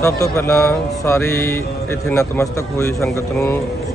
ਸਭ ਤੋਂ ਪਹਿਲਾਂ ਸਾਰੀ ਇੱਥੇ ਨਤਮਸਤਕ ਹੋਈ ਸੰਗਤ ਨੂੰ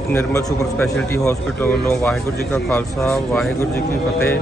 ਨਿਰਮਲ ਸੁਪਰ ਸਪੈਸ਼ਲਿਟੀ ਹਸਪੀਟਲ ਵੱਲੋਂ ਵਾਹਿਗੁਰੂ ਜੀ ਕਾ ਖਾਲਸਾ, ਵਾਹਿਗੁਰੂ ਜੀ ਕੀ ਫਤਿਹ।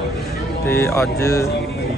ਤੇ ਅੱਜ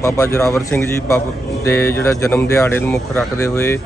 ਬਾਬਾ ਜਰਾਵਰ ਸਿੰਘ ਜੀ ਬਾਬ ਦੇ ਜਿਹੜਾ ਜਨਮ ਦਿਹਾੜੇ ਨੂੰ ਮੁੱਖ ਰੱਖਦੇ ਹੋਏ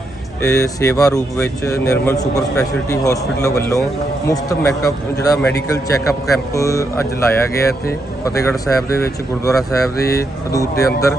ਇਹ ਸੇਵਾ ਰੂਪ ਵਿੱਚ ਨਿਰਮਲ ਸੁਪਰ ਸਪੈਸ਼ਲਿਟੀ ਹਸਪੀਟਲ ਵੱਲੋਂ ਮੁਫਤ ਮੈਕਅਪ ਜਿਹੜਾ ਮੈਡੀਕਲ ਚੈੱਕਅਪ ਕੈਂਪ ਅੱਜ ਲਾਇਆ ਗਿਆ ਇੱਥੇ, ਫਤਿਹਗੜ੍ਹ ਸਾਹਿਬ ਦੇ ਵਿੱਚ, ਗੁਰਦੁਆਰਾ ਸਾਹਿਬ ਦੇ ਹਦੂਦ ਦੇ ਅੰਦਰ।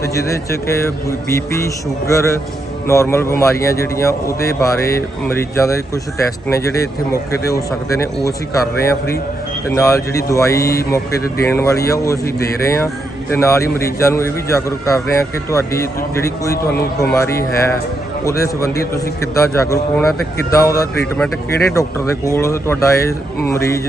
ਤੇ ਜਿਹਦੇ ਚ ਕਿ ਬੀਪੀ ਸ਼ੂਗਰ ਨਾਰਮਲ ਬਿਮਾਰੀਆਂ ਜਿਹੜੀਆਂ ਉਹਦੇ ਬਾਰੇ ਮਰੀਜ਼ਾਂ ਦੇ ਕੁਝ ਟੈਸਟ ਨੇ ਜਿਹੜੇ ਇੱਥੇ ਮੌਕੇ ਤੇ ਹੋ ਸਕਦੇ ਨੇ, ਉਹ ਅਸੀਂ ਕਰ ਰਹੇ ਹਾਂ ਫ੍ਰੀ ਤੇ ਨਾਲ ਜਿਹੜੀ ਦਵਾਈ ਮੌਕੇ ਤੇ ਦੇਣ ਵਾਲੀ ਆ, ਉਹ ਅਸੀਂ ਦੇ ਰਹੇ ਹਾਂ ਤੇ ਨਾਲ ਹੀ ਮਰੀਜ਼ਾਂ ਨੂੰ ਇਹ ਵੀ ਜਾਗਰੂਕ ਕਰ ਰਹੇ ਹਾਂ ਕਿ ਤੁਹਾਡੀ ਜਿਹੜੀ ਕੋਈ ਤੁਹਾਨੂੰ ਬਿਮਾਰੀ ਹੈ, ਉਹਦੇ ਸੰਬੰਧੀ ਤੁਸੀਂ ਕਿੱਦਾਂ ਜਾਗਰੂਕ ਹੋਣਾ ਤੇ ਕਿੱਦਾਂ ਉਹਦਾ ਟ੍ਰੀਟਮੈਂਟ ਕਿਹੜੇ ਡਾਕਟਰ ਦੇ ਕੋਲ ਤੁਹਾਡਾ ਇਹ ਮਰੀਜ਼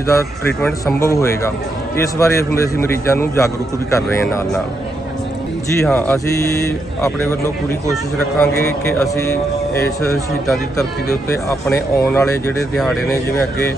ਦਾ ਟ੍ਰੀਟਮੈਂਟ ਸੰਭਵ ਹੋਏਗਾ। ਇਸ ਬਾਰੇ ਅਸੀਂ ਮਰੀਜ਼ਾਂ ਨੂੰ ਜਾਗਰੂਕ ਵੀ ਕਰ ਰਹੇ ਹਾਂ ਨਾਲ ਨਾਲ ਜੀ ਹਾਂ, ਅਸੀਂ ਆਪਣੇ ਵੱਲੋਂ ਪੂਰੀ ਕੋਸ਼ਿਸ਼ ਰੱਖਾਂਗੇ ਕਿ ਅਸੀਂ ਇਸ ਸ਼ਹੀਦਾਂ ਦੀ ਧਰਤੀ ਦੇ ਉੱਤੇ ਆਪਣੇ ਆਉਣ ਵਾਲੇ ਜਿਹੜੇ ਦਿਹਾੜੇ ਨੇ, ਜਿਵੇਂ ਅੱਗੇ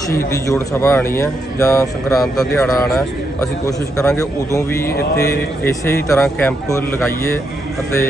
ਸ਼ਹੀਦੀ ਜੋੜ ਸਭਾ ਆਣੀ ਹੈ ਜਾਂ ਸੰਗਰਾਂਦ ਦਾ ਦਿਹਾੜਾ ਆਣਾ ਅਸੀਂ ਕੋਸ਼ਿਸ਼ ਕਰਾਂਗੇ ਉਦੋਂ ਵੀ ਇੱਥੇ ਇਸੇ ਹੀ ਤਰ੍ਹਾਂ ਕੈਂਪ ਲਗਾਈਏ ਅਤੇ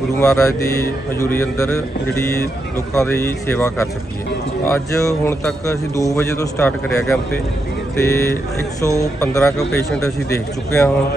ਗੁਰੂ ਮਹਾਰਾਜ ਦੀ ਹਜ਼ੂਰੀ ਅੰਦਰ ਜਿਹੜੀ ਲੋਕਾਂ ਦੀ ਸੇਵਾ ਕਰ ਸਕੀਏ। ਅੱਜ ਹੁਣ ਤੱਕ ਅਸੀਂ 2 ਵਜੇ ਤੋਂ ਸਟਾਰਟ ਕਰਿਆ ਕੈਂਪ ਤੇ ਤੇ 115 ਕੁ ਪੇਸ਼ੈਂਟ ਅਸੀਂ ਦੇਖ ਚੁੱਕੇ ਹਾਂ ਹੁਣ।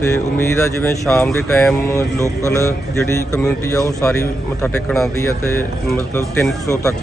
ਤੇ ਉਮੀਦ ਆ ਜਿਵੇਂ ਸ਼ਾਮ ਦੇ ਟਾਈਮ ਲੋਕਲ ਜਿਹੜੀ ਕਮਿਊਨਿਟੀ ਆ ਉਹ ਸਾਰੀ ਮੱਥਾ ਟੇਕਣ ਆਉਂਦੀ ਹੈ ਤੇ ਮਤਲਬ 300 ਤੱਕ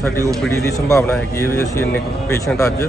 ਸਾਡੀ ਓਪੀਡੀ ਦੀ ਸੰਭਾਵਨਾ ਹੈਗੀ ਹੈ ਵੀ ਅਸੀਂ ਇੰਨੇ ਪੇਸ਼ੈਂਟ ਅੱਜ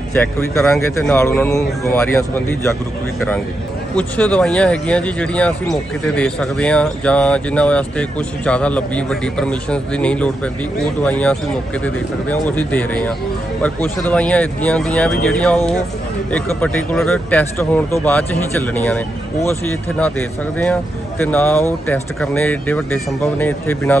ਚੈੱਕ ਵੀ ਕਰਾਂਗੇ ਤੇ ਨਾਲ ਉਹਨਾਂ ਨੂੰ ਬਿਮਾਰੀਆਂ ਸੰਬੰਧੀ ਜਾਗਰੂਕ ਵੀ ਕਰਾਂਗੇ। ਕੁਝ ਦਵਾਈਆਂ ਹੈਗੀਆਂ ਜੀ ਜਿਹੜੀਆਂ ਅਸੀਂ ਮੌਕੇ ਤੇ ਦੇ ਸਕਦੇ ਹਾਂ ਜਾਂ ਜਿਨ੍ਹਾਂ ਵਾਸਤੇ ਕੁਝ ਜ਼ਿਆਦਾ ਲੰਬੀ ਵੱਡੀ ਪਰਮਿਸ਼ਨਸ ਦੀ ਨਹੀਂ ਲੋੜ ਪੈਂਦੀ, ਉਹ ਦਵਾਈਆਂ ਅਸੀਂ ਮੌਕੇ ਤੇ ਦੇ ਸਕਦੇ ਹਾਂ, ਉਹ ਅਸੀਂ ਦੇ ਰਹੇ ਹਾਂ। ਪਰ ਕੁਝ ਦਵਾਈਆਂ ਇਦਾਂ ਦੀਆਂ ਵੀ ਜਿਹੜੀਆਂ ਉਹ ਇੱਕ ਪਾਰਟਿਕੂਲਰ ਟੈਸਟ ਹੋਣ ਤੋਂ ਬਾਅਦ ਚ ਹੀ ਚੱਲਣੀਆਂ ਨੇ, ਉਹ ਅਸੀਂ ਇੱਥੇ ਨਾ ਦੇ ਸਕਦੇ ਹਾਂ ਤੇ ਨਾ ਉਹ ਟੈਸਟ ਕਰਨੇ ਏਡੇ ਵੱਡੇ ਸੰਭਵ ਨੇ ਇੱਥੇ ਬਿਨਾਂ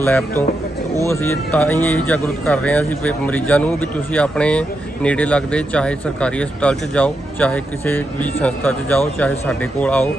ਲੈਬ ਤੋਂ। ਉਹ ਅਸੀਂ ਤਾਂ ਹੀ ਇਹ ਜਾਗਰੂਕ ਕਰ ਰਹੇ ਹਾਂ ਅਸੀਂ ਮਰੀਜ਼ਾਂ ਨੂੰ ਵੀ ਤੁਸੀਂ ਆਪਣੇ ਨੇੜੇ ਲੱਗਦੇ ਚਾਹੇ ਸਰਕਾਰੀ ਹਸਪਤਾਲ 'ਚ ਜਾਓ, ਚਾਹੇ ਕਿਸੇ ਵੀ ਸੰਸਥਾ 'ਚ ਜਾਓ, ਚਾਹੇ ਸਾਡੇ ਕੋਲ ਆਓ।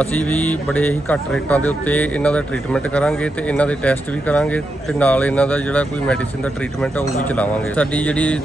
ਅਸੀਂ ਵੀ ਬੜੇ ਹੀ ਘੱਟ ਰੇਟਾਂ ਦੇ ਉੱਤੇ ਇਹਨਾਂ ਦਾ ਟ੍ਰੀਟਮੈਂਟ ਕਰਾਂਗੇ ਤੇ ਇਹਨਾਂ ਦੇ ਟੈਸਟ ਵੀ ਕਰਾਂਗੇ ਤੇ ਨਾਲ ਇਹਨਾਂ ਦਾ ਜਿਹੜਾ ਕੋਈ ਮੈਡੀਸਿਨ ਦਾ ਟ੍ਰੀਟਮੈਂਟ ਆ ਉਹ ਵੀ ਚਲਾਵਾਂਗੇ। ਸਾਡੀ ਜਿਹੜੀ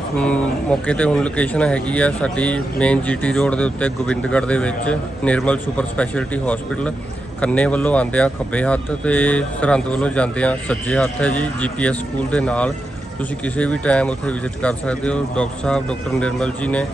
ਮੌਕੇ ਤੇ ਹੁਣ ਲੋਕੇਸ਼ਨ ਹੈਗੀ ਆ ਸਾਡੀ ਮੇਨ ਜੀਟੀ ਰੋਡ ਦੇ ਉੱਤੇ ਗੋਬਿੰਦਗੜ੍ਹ ਦੇ ਵਿੱਚ ਨਿਰਮਲ ਸੁਪਰ ਸਪੈਸ਼ਲਿਟੀ ਹਸਪੀਟਲ ਕੰਨੇ ਵੱਲੋਂ ਆਉਂਦੇ ਆ ਖੱਬੇ ਹੱਥ ਤੇ ਸਰਹੰਦ ਵੱਲੋਂ ਜਾਂਦੇ ਆ ਸੱਜੇ ਹੱਥ ਹੈ ਜੀ ਜੀਪੀਐਸ ਸਕੂਲ ਦੇ ਨਾਲ। ਤੁਸੀਂ ਕਿਸੇ ਵੀ ਟਾਈਮ ਉੱਥੇ ਵਿਜ਼ਿਟ ਕਰ ਸਕਦੇ ਹੋ। ਡਾਕਟਰ ਸਾਹਿਬ, ਡਾਕਟਰ ਨਿਰਮਲ ਜੀ ਨੇ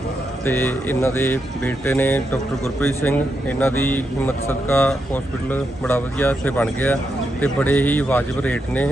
ਤੇ ਇਹਨਾਂ ਦੇ ਬੇਟੇ ਨੇ ਡਾਕਟਰ ਗੁਰਪ੍ਰੀਤ ਸਿੰਘ। ਇਹਨਾਂ ਦੀ ਹਿੰਮਤ ਸਦਕਾ ਹਸਪੀਟਲ ਬੜਾ ਵਧੀਆ ਇੱਥੇ ਬਣ ਗਿਆ। ਤੇ ਬੜੇ ਹੀ ਵਾਜਬ ਰੇਟ ਨੇ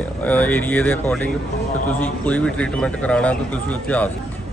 ਏਰੀਏ ਦੇ ਅਕੋਰਡਿੰਗ ਤੇ ਤੁਸੀਂ ਕੋਈ ਵੀ ਟ੍ਰੀਟਮੈਂਟ ਕਰਾਉਣਾ ਤਾਂ ਤੁਸੀਂ ਉੱਥੇ ਆ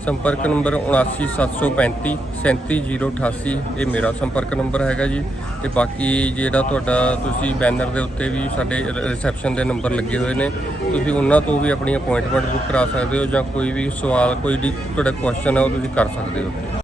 ਸੰਪਰਕ ਨੰਬਰ 79735 37088 ਇਹ ਮੇਰਾ ਸੰਪਰਕ ਨੰਬਰ ਹੈਗਾ ਜੀ। ਤੇ ਬਾਕੀ ਜਿਹੜਾ ਤੁਹਾਡਾ ਤੁਸੀਂ ਬੈਨਰ ਦੇ ਉੱਤੇ ਵੀ ਸਾਡੇ ਰਿਸੈਪਸ਼ਨ ਦੇ ਨੰਬਰ ਲੱਗੇ ਹੋਏ ਨੇ, ਤੁਸੀਂ ਉਹਨਾਂ ਤੋਂ ਵੀ ਆਪਣੀ ਅਪਾਇੰਟਮੈਂਟ ਬੁੱਕ ਕਰਾ ਸਕਦੇ ਹੋ ਜਾਂ ਕੋਈ ਵੀ ਸਵਾਲ, ਕੋਈ ਵੀ ਤੁਹਾਡਾ ਕੁਐਸਚਨ ਹੈ ਉਹ ਤੁਸੀਂ ਕਰ ਸਕਦੇ ਹੋ।